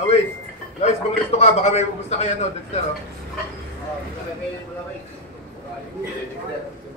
Awis. Guys, kung gusto ka, baka may na kay ano, Dexter, oh.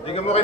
Tingnan mo kay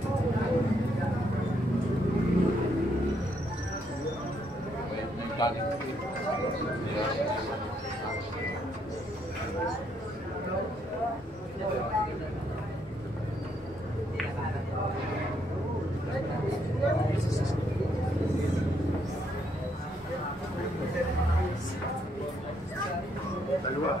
は。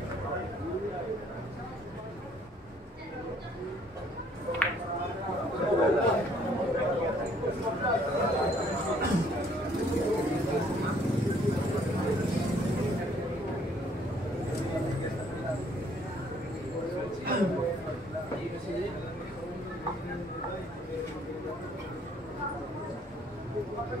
Thank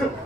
you.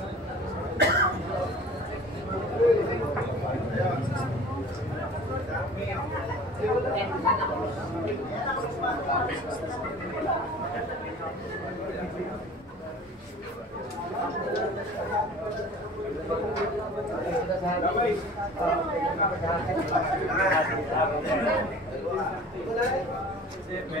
Lagay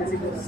na siguro.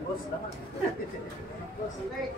Boss naman. Boss, late.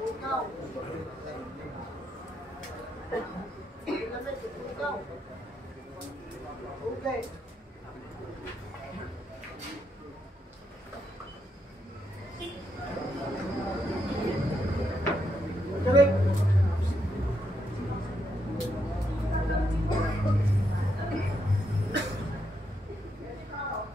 Ikaw.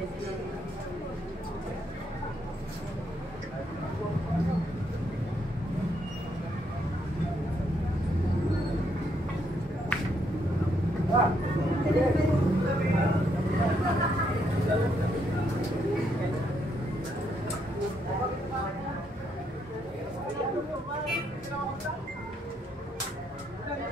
this building.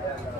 Yeah.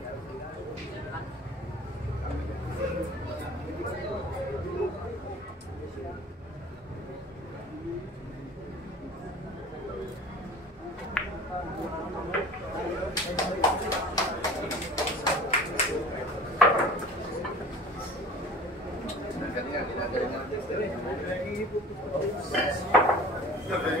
Também.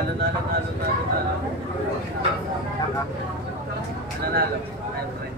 Nalo, nalo, nalo, nalo, nalo. Nanalo. Ay, pre.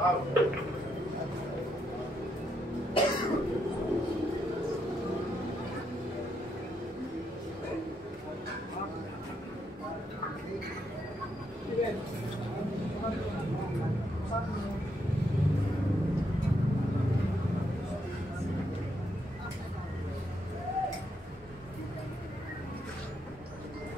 out.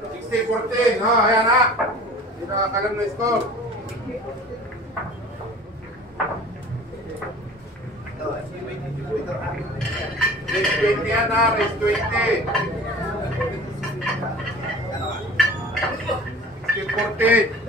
60-14. Oh, ayan ah. na. Hindi nakakalam na score. Race 20 yan ha. Race 20. 60-14.